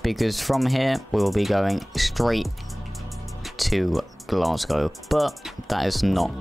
because from here we will be going straight to Glasgow, but that is not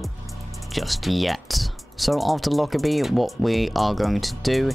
just yet. So after Lockerbie, what we are going to do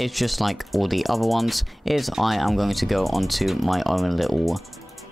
is just like all the other ones, is I am going to go onto my own little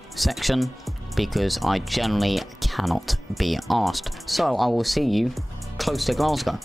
section because I generally cannot be asked. So I will see you close to Glasgow.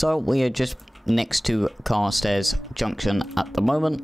So we are just next to Carstairs Junction at the moment.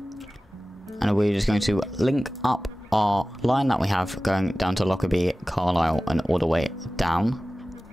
And we're just going to link up our line that we have going down to Lockerbie, Carlisle and all the way down.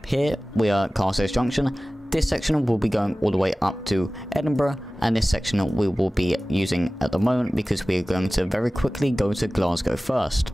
Here we are at Carstairs Junction. This section will be going all the way up to Edinburgh and this section we will be using at the moment because we are going to very quickly go to Glasgow first.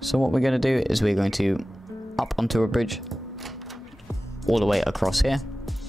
So what we're going to do is we're going to up onto a bridge all the way across here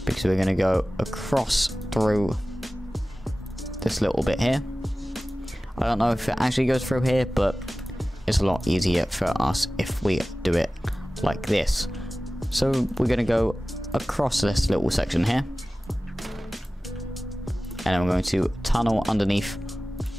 because we're going to go across through this little bit here. I don't know if it actually goes through here, but it's a lot easier for us if we do it like this. So we're going to go across this little section here. And we're going to tunnel underneath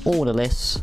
all the lists.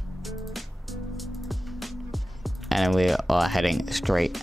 And we are heading straight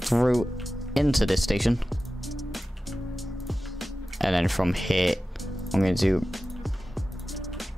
through into this station and then from here I'm going to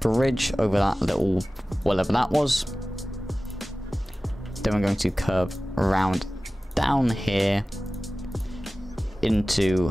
bridge over that little whatever that was. Then we're going to curve around down here into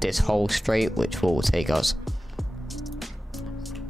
this whole straight, which will take us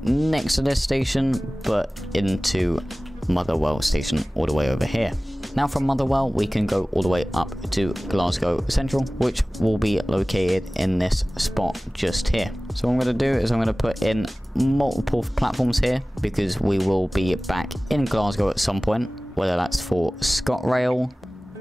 next to this station, but into Motherwell station all the way over here. Now from Motherwell, we can go all the way up to Glasgow Central, which will be located in this spot just here. So what I'm going to do is I'm going to put in multiple platforms here because we will be back in Glasgow at some point, whether that's for ScotRail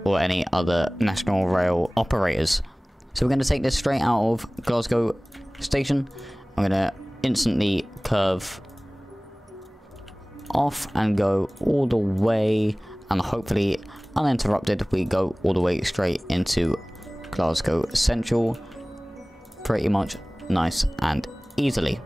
or any other national rail operators. So we're going to take this straight out of Glasgow station. I'm going to instantly curve off and go all the way and hopefully uninterrupted we go all the way straight into Glasgow Central pretty much nice and easily.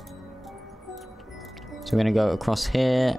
So we're going to go across here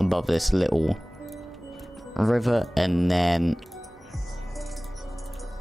above this little river and then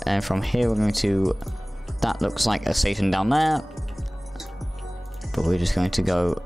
and from here we're going to that looks like a station down there but we're just going to go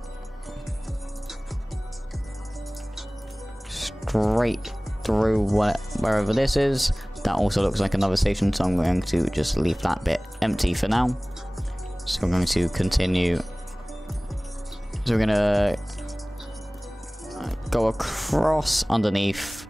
straight through wherever this is. That also looks like another station, so I'm going to just leave that bit empty for now. So I'm going to continue. So we're going to go across underneath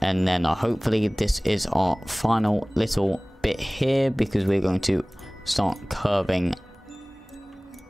and then uh, hopefully this is our final little bit here because we're going to start curving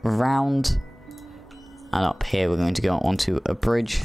round and up here we're going to go onto a bridge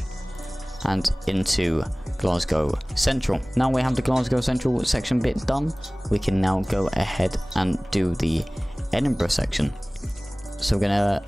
and into Glasgow Central. Now we have the Glasgow Central section bit done, we can now go ahead and do the Edinburgh section. So we're gonna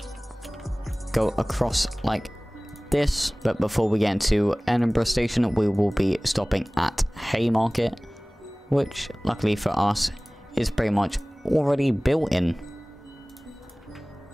go across like this, but before we get into Edinburgh station, we will be stopping at Haymarket, which luckily for us is pretty much already built in.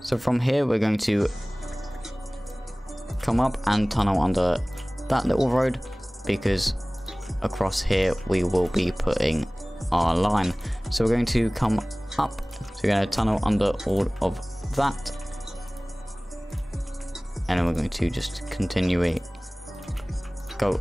So from here, we're going to come up and tunnel under that little road because across here we will be putting our line. So we're going to come up, so we're going to tunnel under all of that. And then we're going to just continue go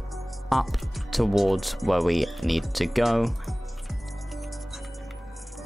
up towards where we need to go.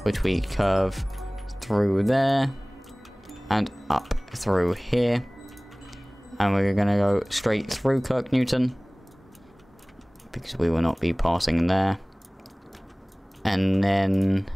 Which we curve through there and up through here. And we're going to go straight through Kirknewton because we will not be passing there. And then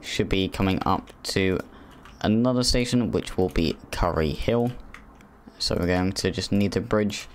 should be coming up to another station which will be Curriehill. So we're going to just need to bridge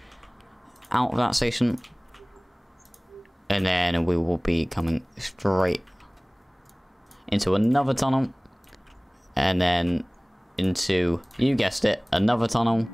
out of that station. And then we will be coming straight into another tunnel. And then into, you guessed it, another tunnel.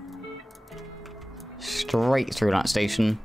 Straight through that station.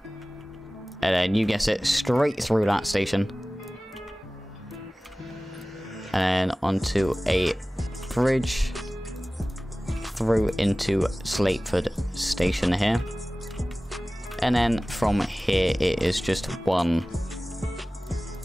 And then you guess it, straight through that station. And then onto a bridge through into Slateford station here. And then from here it is just one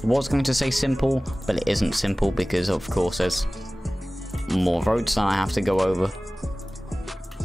was going to say simple, but it isn't simple because of course there's more roads that I have to go over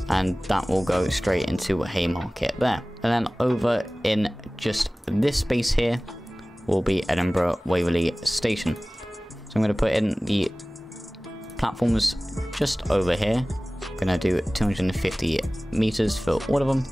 and that will go straight into Haymarket there. And then over in just this space here will be Edinburgh Waverley Station. So I'm going to put in the platforms just over here. I'm going to do 250 meters for all of them.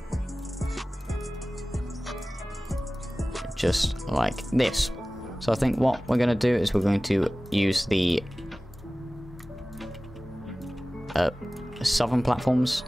Just like this. So I think what we're going to do is we're going to use the uh, southern platforms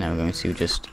and then we're going to just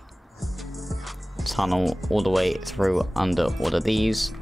tunnel all the way through under all of these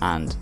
and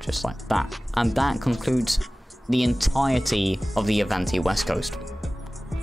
just like that. And that concludes the entirety of the Avanti West Coast.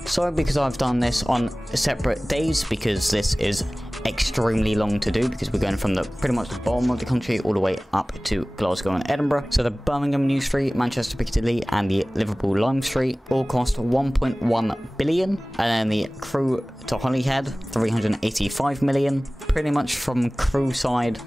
Sorry because I've done this on separate days because this is extremely long to do because we're going from the pretty much the bottom of the country all the way up to Glasgow and Edinburgh. So the Birmingham New Street, Manchester Piccadilly and the Liverpool Lime Street all cost 1.1 billion and then the Crewe to Holyhead 385 million. Pretty much from Crewe side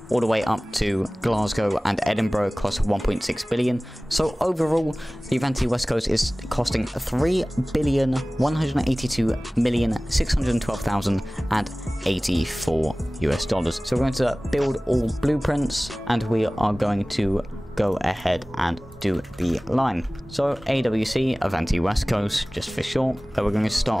all the way up to Glasgow and Edinburgh cost 1.6 billion. So overall, the Avanti West Coast is costing 3 billion 182 million 612,084 US dollars. So we're going to build all blueprints and we are going to go ahead and do the line. So AWC, Avanti West Coast, just for short. So we're going to start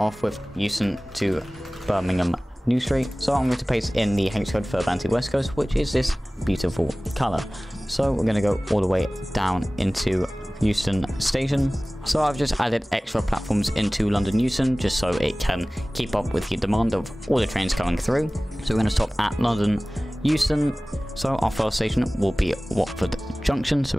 off with Euston to Birmingham New Street. So I'm going to paste in the hex code for Avanti West Coast, which is this beautiful color. So we're going to go all the way down into Euston Station. So I've just added extra platforms into London Euston just so it can keep up with the demand of all the trains coming through. So we're going to stop at London Euston. So our first station will be Watford Junction. So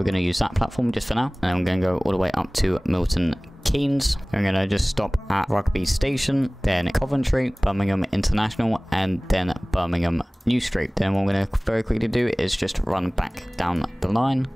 we're going to use that platform just for now. And I'm going to go all the way up to Milton Keynes. I'm going to just stop at Rugby Station, then Coventry, Birmingham International, and then Birmingham New Street. Then what I'm going to very quickly do is just run back down the line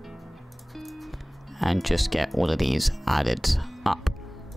and just get all of these added up.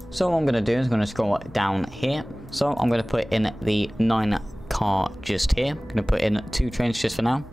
So what I'm going to do is I'm going to scroll down here. So I'm going to put in the 9 car just here. I'm going to put in two trains just for now.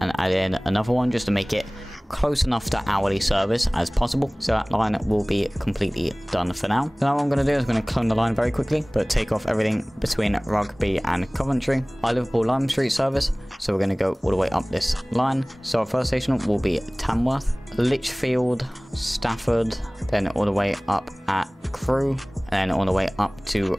And add in another one just to make it close enough to hourly service as possible. So that line will be completely done for now. So now what I'm going to do is I'm going to clone the line very quickly, but take off everything between Rugby and Coventry. Our Liverpool Lime Street service. So we're going to go all the way up this line. So our first station will be Tamworth, Lichfield, Stafford, then all the way up at Crewe, and then all the way up to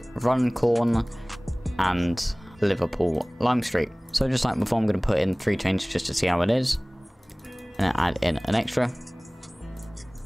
Runcorn and Liverpool Lime Street. So just like before, I'm going to put in three trains just to see how it is. And add in an extra.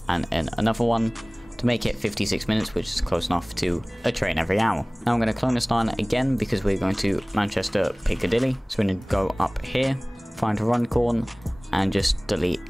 And in another one to make it 56 minutes, which is close enough to a train every hour. Now I'm going to clone this line again because we're going to Manchester Piccadilly. So we're going to go up here, find Runcorn, and just delete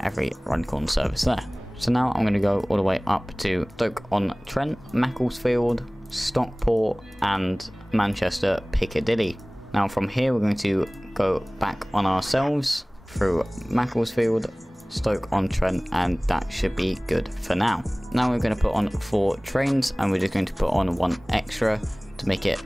every Runcorn service there. So now I'm going to go all the way up to Stoke-on-Trent, Macclesfield, Stockport, and Manchester Piccadilly. Now from here we're going to go back on ourselves through Macclesfield, Stoke-on-Trent, and that should be good for now. Now we're going to put on four trains, and we're just going to put on one extra to make it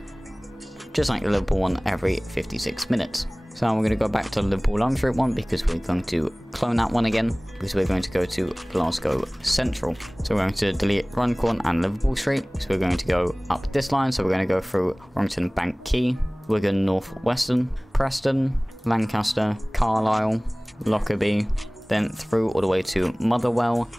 just like the Liverpool one every 56 minutes. So we're going to go back to Liverpool Lime Street one because we're going to clone that one again because we're going to go to Glasgow Central. So we're going to delete Runcorn and Liverpool Street. So we're going to go up this line. So we're going to go through Warrington Bank Quay, Wigan North Western, Preston, Lancaster, Carlisle, Lockerbie, then through all the way to Motherwell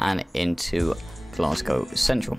and into Glasgow Central.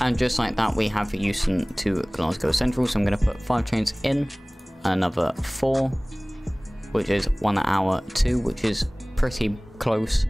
And just like that, we have Euston to Glasgow Central. So I'm going to put five trains in, another four, which is one hour two, which is pretty close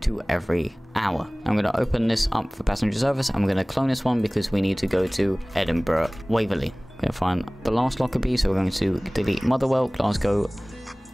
to every hour. I'm going to open this up for passenger service. I'm going to clone this one because we need to go to Edinburgh Waverley. I'm going to find the last Lockerbie, so we're going to delete Motherwell, Glasgow,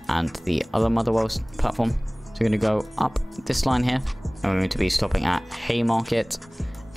and the other Motherwell platform. So we're going to go up this line here, and we're going to be stopping at Haymarket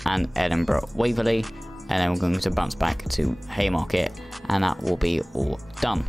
and Edinburgh Waverley, and then we're going to bounce back to Haymarket, and that will be all done.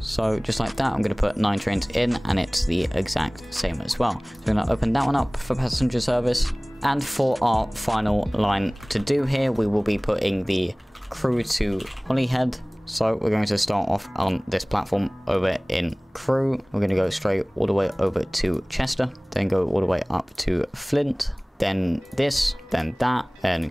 So just like that, I'm going to put 9 trains in and it's the exact same as well. So I'm going to open that one up for passenger service. And for our final line to do here, we will be putting the Crewe to Holyhead. So we're going to start off on this platform over in Crewe. We're going to go straight all the way over to Chester, then go all the way up to Flint, then this, then that, then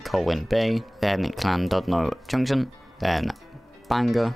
Colwyn Bay, then Llandudno Junction, then Bangor,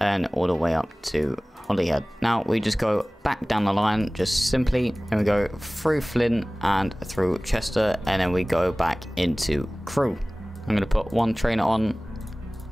and all the way up to Holyhead. Now we just go back down the line just simply and we go through Flint and through Chester and then we go back into Crewe. I'm going to put one train on,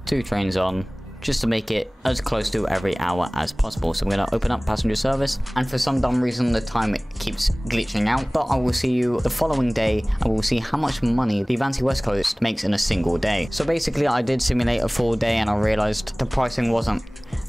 two trains on, just to make it as close to every hour as possible. So I'm going to open up passenger service and for some dumb reason the time it keeps glitching out but I will see you the following day and we'll see how much money the Avanti West Coast makes in a single day. So basically I did simulate a full day and I realized the pricing wasn't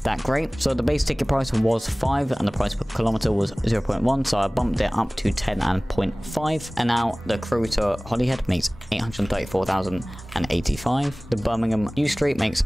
that great. So the base ticket price was 5 and the price per kilometer was 0.1 so I bumped it up to 10 and 0.5 and now the Crewe to Holyhead makes 834,085. The Birmingham New Street makes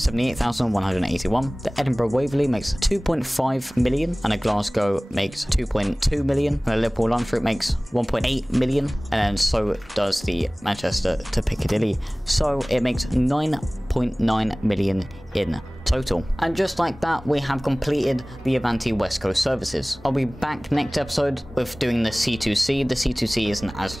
678,181. The Edinburgh Waverley makes 2.5 million and a Glasgow makes 2.2 million and the Liverpool Street makes 1.8 million and then so does the Manchester to Piccadilly so it makes 9.9 million in total. And just like that, we have completed the Avanti West Coast services. I'll be back next episode with doing the C2C. The C2C isn't as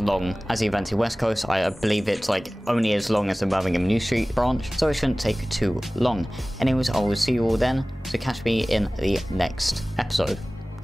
long as the Avanti West Coast. I believe it's like only as long as the Birmingham New Street branch, so it shouldn't take too long. Anyways, I will see you all then, so catch me in the next episode.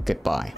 Goodbye.